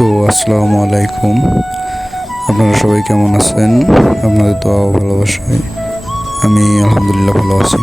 তো আসসালামু আলাইকুম। আপনারা সবাই কেমন আছেন? আপনাদের তো ভালোবাসায় আমি আলহামদুলিল্লাহ ভালো আছি।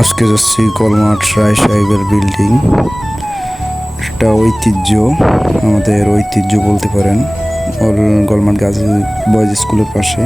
আজকে যাচ্ছি কলমাট রায় সাহেবের বিল্ডিং। একটা ঐতিহ্য, আমাদের ঐতিহ্য বলতে পারেন। ওর গলমাট গাজী বয়েজ স্কুলের পাশে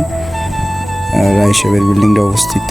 রায় সাহেবের বিল্ডিংটা অবস্থিত।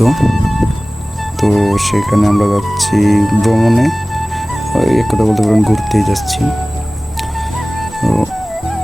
তো সেখানে আমরা যাচ্ছি ভ্রমণে। এক কথা বলতে পারেন, ঘুরতেই যাচ্ছি।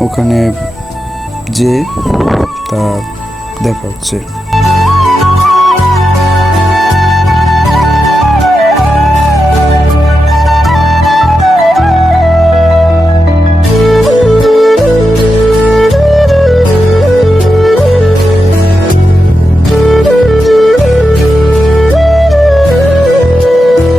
ওখানে যে তা দেখা হচ্ছে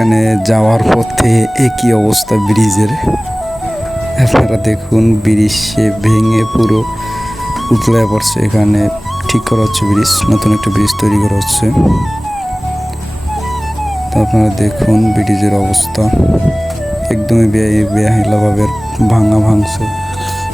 এখানে যাওয়ার পথে একই অবস্থা ব্রিজের। আপনারা দেখুন, ব্রিজ সে ভেঙে পুরো উতলায় পড়ছে। এখানে ঠিক করা হচ্ছে ব্রিজ, নতুন একটা ব্রিজ তৈরি করা হচ্ছে। তো আপনারা দেখুন ব্রিজের অবস্থা। একদমই বেহাইলাভাবে ভাঙা ভাঙছে।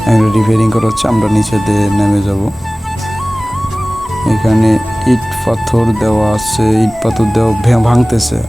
আমরা রিপেয়ারিং করা হচ্ছে, আমরা নিচে দিয়ে নেমে যাব। এখানে ইট পাথর দেওয়া আছে, ইট পাথর দেওয়া ভাঙতেছে।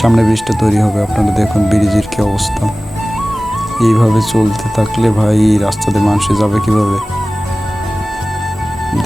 সামনে ব্রিজটা তৈরি হবে, আপনারা দেখুন ব্রিজের কি অবস্থা। এইভাবে চলতে থাকলে ভাই রাস্তাতে মানুষে যাবে কীভাবে?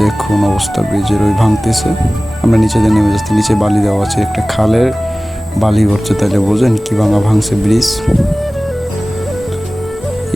দেখুন অবস্থা, ব্রিজের ওই ভাঙতেছে। আমরা নিচে দিয়ে নেমে যাচ্ছি, নিচে বালি দেওয়া আছে, একটা খালের বালি ভরছে তাহলে বোঝেন কি ভাঙা ভাঙছে ব্রিজ।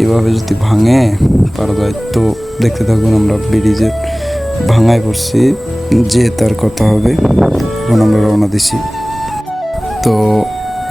এভাবে যদি ভাঙে পারা যায় তো দেখতে থাকুন আমরা ব্রিজের ভাঙায় পড়ছি, যে তার কথা হবে, এখন আমরা রওনা দিছি। তো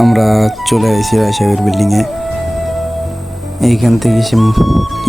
আমরা চলে আসি রায় সাহেবের বিল্ডিংয়ে এইখান থেকে সে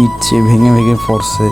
ইট সে ভেঙে ভেঙে পড়ছে,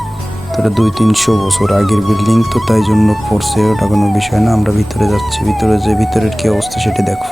তো দুই তিনশো বছর আগের বিল্ডিং তো তাই জন্য পড়ছে, ওটা কোনো বিষয় না, আমরা ভিতরে যাচ্ছি, ভিতরে যে ভিতরের কী অবস্থা সেটা দেখব।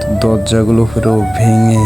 তো দরজাগুলো পুরো ভেঙে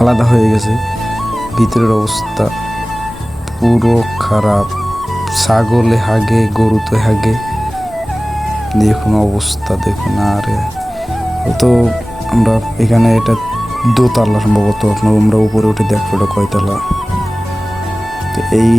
আলাদা হয়ে গেছে, ভিতরের অবস্থা পুরো খারাপ। ছাগলে হাগে, গরুতে হাগে, দেখুন অবস্থা, দেখুন, আরে। তো আমরা এখানে এটা দোতলা সম্ভবত, আপনার আমরা উপরে উঠে দেখব এটা কয়তলা তো এই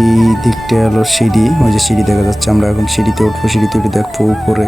দিকটা হলো সিঁড়ি, ওই যে সিঁড়ি দেখা যাচ্ছে, আমরা এখন সিঁড়িতে উঠবো, সিঁড়িতে উঠে দেখব উপরে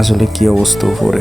আসলে কি অবস্থা উপরে।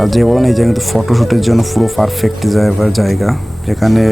আর যে বলেন, এই জায়গা ফটোশ্যুটের জন্য পুরো পারফেক্ট জায়গা জায়গা। এখানে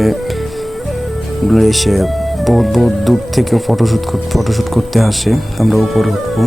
এসে বহুত বহুত দূর থেকে ফটোশ্যুট ফটোশ্যুট করতে আসে আমরা উপরে উঠবো।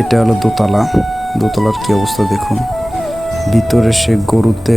এটা হলো দোতলা। দোতলার কি অবস্থা দেখুন। ভিতরে সে গরুতে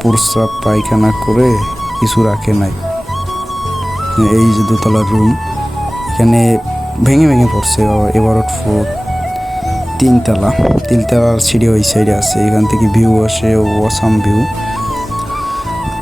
প্রস্রাব পায়খানা করে কিছু রাখে নাই। এই যে দোতলার রুম, এখানে ভেঙে ভেঙে পড়ছে এবার ফোর তিনতলা তিনতলার সিঁড়ি ওই সাইডে আছে। এখান থেকে ভিউ আসে ওয়াসাম ভিউ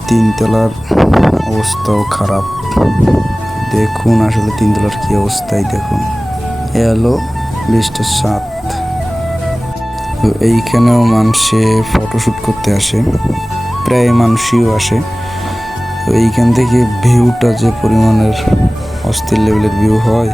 তিনতলার অবস্থাও খারাপ। দেখুন আসলে তিনতলার কি অবস্থায় দেখুন। এ হলো সাত তো এইখানেও মানুষে ফটোশ্যুট করতে আসে। প্রায় মানুষইও আসে। তো এইখান থেকে ভিউটা যে পরিমাণের অস্থির লেভেলের ভিউ হয়,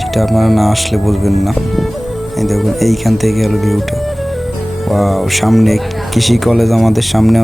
সেটা আপনারা না আসলে বুঝবেন না। এই দেখুন, এইখান থেকে হলো ভিউটা সামনে কৃষি কলেজ আমাদের সামনে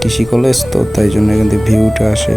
কৃষি কলেজ তো তাই জন্য এখান থেকে ভিউটা আসে।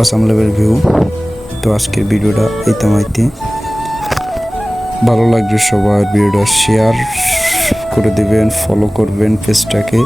অসাম লেভেল ভিউ তো আজকের ভিডিওটা এই তামাইতে। ভালো লাগবে সবার ভিডিওটা শেয়ার করে দেবেন ফলো করবেন পেজটাকে।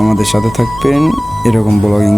আমাদের সাথে থাকবেন। এরকম ব্লগিং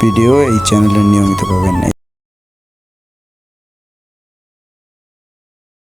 ভিডিও এই চ্যানেলে নিয়মিত পাবেন।